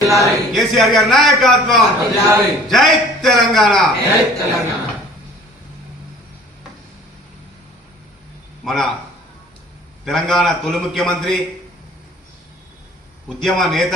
కేసీఆర్ గారి నాయకత్వం. జై తెలంగాణ. మన తెలంగాణ తొలి ముఖ్యమంత్రి ఉద్యమ నేత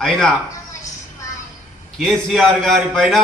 అయిన కేసీఆర్ గారి పైన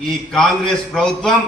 ఈ కాంగ్రెస్ ప్రభుత్వం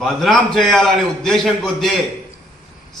బదనాం చేయాలనే ఉద్దేశం కొద్దీ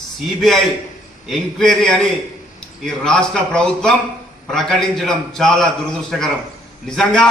సిబిఐ ఎంక్వైరీ అని ఈ రాష్ట్ర ప్రభుత్వం ప్రకటించడం చాలా దురదృష్టకరం. నిజంగా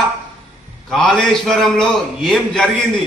కాళేశ్వరంలో ఏం జరిగింది?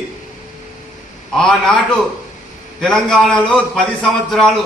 ఆనాటు తెలంగాణలో పది సంవత్సరాలు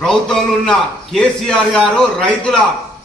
ప్రభుత్వంలో ఉన్న కేసీఆర్ గారు రైతుల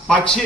పక్షి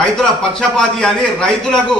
రైతుల పక్షపాతి అని రైతులకు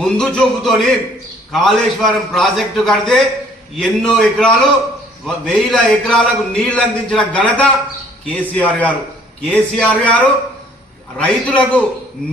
ముందు చూపుతోని కాళేశ్వరం ప్రాజెక్టు కడితే ఎన్నో ఎకరాలు వేల ఎకరాలకు నీళ్ళు అందించిన ఘనత కేసీఆర్ గారు. కేసీఆర్ గారు రైతులకు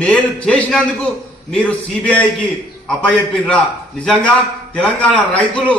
మేలు చేసినందుకు మీరు సిబిఐకి అప్పచెప్పినరా నిజంగా తెలంగాణ రైతులు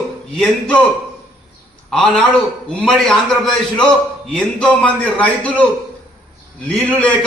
ఎంతో ఆనాడు ఉమ్మడి ఆంధ్రప్రదేశ్లో ఎంతో మంది రైతులు నీళ్ళు లేక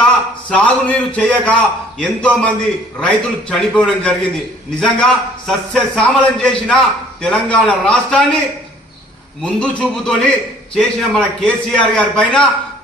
సాగునీరు చేయక ఎంతో మంది రైతులు చనిపోవడం జరిగింది. నిజంగా సస్యశ్యామలం చేసిన తెలంగాణ రాష్ట్రాన్ని ముందు చూపుతోని చేసిన మన కేసీఆర్ గారి పైన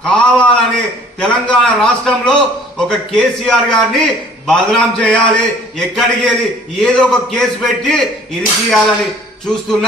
కావాలనే తెలంగాణ రాష్ట్రంలో ఒక కేసీఆర్ గారిని బదనాం చేయాలి. ఎక్కడికి వెళ్ళి ఏదో ఒక కేసు పెట్టి ఇరికియాలని చూస్తున్న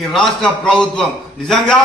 ఈ రాష్ట్ర ప్రభుత్వం. నిజంగా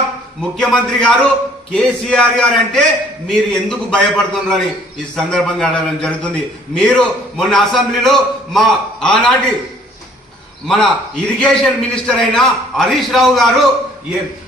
ముఖ్యమంత్రి గారు కేసీఆర్ గారు అంటే మీరు ఎందుకు భయపడుతున్నారని ఈ సందర్భంగా అడగడం జరుగుతుంది. మీరు మొన్న అసెంబ్లీలో మా ఆనాటి మన ఇరిగేషన్ మినిస్టర్ అయిన హరీష్ రావు గారు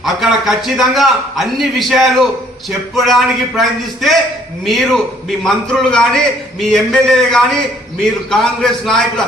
అక్కడ ఖచ్చితంగా అన్ని విషయాలు చెప్పడానికి ప్రయత్నిస్తే మీరు మీ మంత్రులు కానీ మీ ఎమ్మెల్యేలు కానీ మీరు కాంగ్రెస్ నాయకుల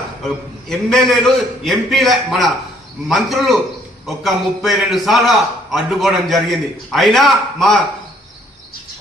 ఎమ్మెల్యేలు ఎంపీల మన మంత్రులు ఒక్క ముప్పై రెండు సార్లు అడ్డుకోవడం జరిగింది. అయినా మా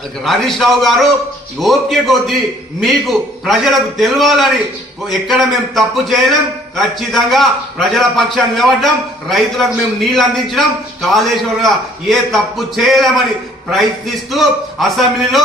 హరీష్ రావు గారు ఓపిక కొద్దీ మీకు ప్రజలకు తెలియాలని ఎక్కడ మేము తప్పు చేయలేం. ఖచ్చితంగా ప్రజల పక్షాన్ని నిలబడ్డాం రైతులకు మేము నీళ్ళు అందించడం కాళేశ్వరంలో ఏ తప్పు చేయలేమని ప్రయత్నిస్తూ అసెంబ్లీలో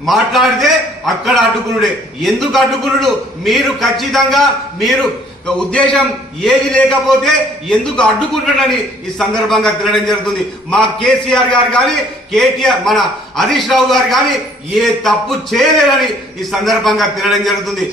మాట్లాడితే అక్కడ అడ్డుకునుడే. ఎందుకు అడ్డుకునుడు? మీరు ఖచ్చితంగా మీరు ఉద్దేశం ఏది లేకపోతే ఎందుకు అడ్డుకుంటున్నాడని ఈ సందర్భంగా తెలియడం జరుగుతుంది. మా కేసీఆర్ గారు కానీ కేటీఆర్ మన హరీష్ రావు గారు కానీ ఏ తప్పు చేయలేరని ఈ సందర్భంగా తెలియడం జరుగుతుంది.